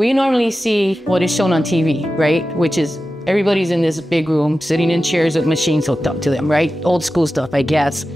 We normally see what is shown on TV, right? Which is everybody's in this big room sitting in chairs with machines hooked up to them, right? Old school stuff, I guess.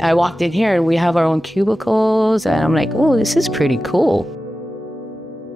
I walked in here and we have our own cubicles, and I'm like, oh, this is pretty cool.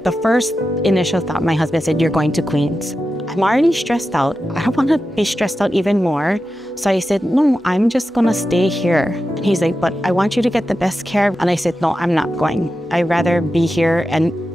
The first initial thought, my husband said, You're going to Queens. I'm already stressed out. I don't want to be stressed out even more. So I said, No, I'm just going to stay here. And he's like, But I want you to get the best care. And I said, No, I'm not going. I'd rather be here and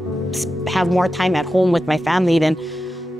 have more time at home with my family than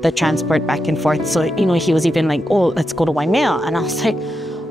the transport back and forth. So, you know, he was even like, Oh, let's go to Waimea. And I was like,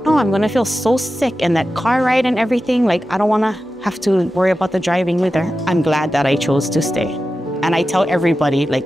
No, I'm going to feel so sick. And that car ride and everything, like, I don't want to have to worry about the driving either. I'm glad that I chose to stay. And I tell everybody, like,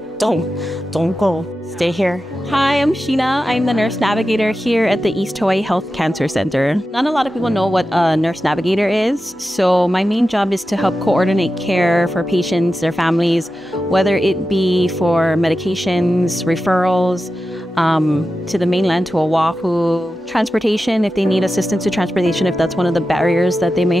don't, don't go. Stay here. Hi, I'm Sheena. I'm the nurse navigator here at the East Hawaii Health Cancer Center. Not a lot of people know what a nurse navigator is. So, my main job is to help coordinate care for patients, their families, whether it be for medications, referrals, um, to the mainland, to Oahu, transportation, if they need assistance to transportation, if that's one of the barriers that they may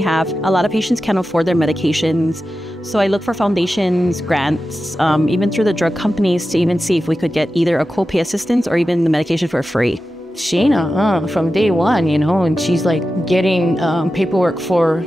have. A lot of patients can't afford their medications. So I look for foundations, grants, um, even through the drug companies to even see if we could get either a copay assistance or even the medication for free. Sheena, uh, from day one, you know, and she's like getting um, paperwork for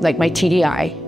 like my TDI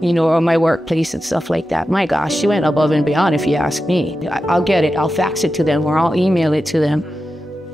you know, or my workplace and stuff like that. My gosh, she went above and beyond if you ask me. I'll get it, I'll fax it to them or I'll email it to them.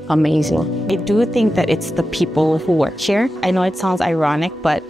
Amazing. I do think that it's the people who work here. I know it sounds ironic, but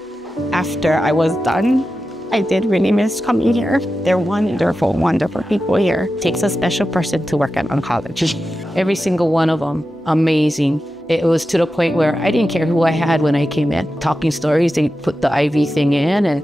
after I was done, I did really miss coming here. They're wonderful, wonderful people here. It takes a special person to work at oncology. Every single one of them, amazing. It was to the point where I didn't care who I had when I came in. Talking stories, they put the IV thing in and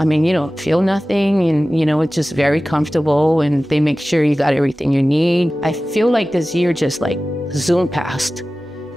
I mean, you don't feel nothing and, you know, it's just very comfortable and they make sure you got everything you need. I feel like this year just like zoomed past.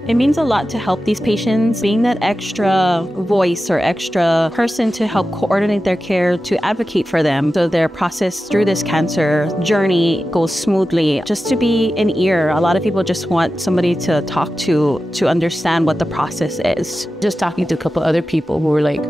It means a lot to help these patients. Being that extra voice or extra person to help coordinate their care, to advocate for them so their process through this cancer journey goes smoothly. Just to be an ear. A lot of people just want somebody to talk to to understand what the process is. Just talking to a couple other people who were like,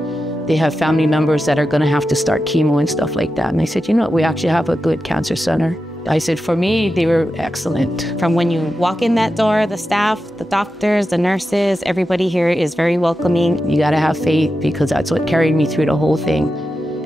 they have family members that are going to have to start chemo and stuff like that. And I said, you know, what, we actually have a good cancer center. I said, for me, they were excellent. From when you walk in that door, the staff, the doctors, the nurses, everybody here is very welcoming. You got to have faith because that's what carried me through the whole thing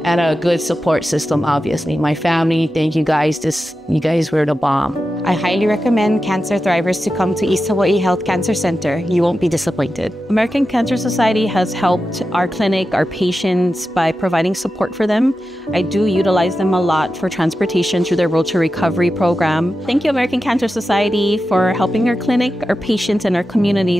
and a good support system, obviously. My family, thank you guys. This, you guys were the bomb. I highly recommend cancer thrivers to come to East Hawaii Health Cancer Center. You won't be disappointed. American Cancer Society has helped our clinic, our patients, by providing support for them. I do utilize them a lot for transportation through their Road to Recovery program. Thank you, American Cancer Society, for helping our clinic, our patients, and our community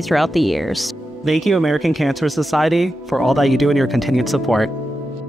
throughout the years. Thank you, American Cancer Society, for all that you do and your continued support.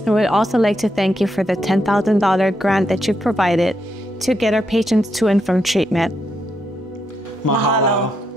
I would also like to thank you for the $10,000 grant that you provided to get our patients to and from treatment. Mahalo.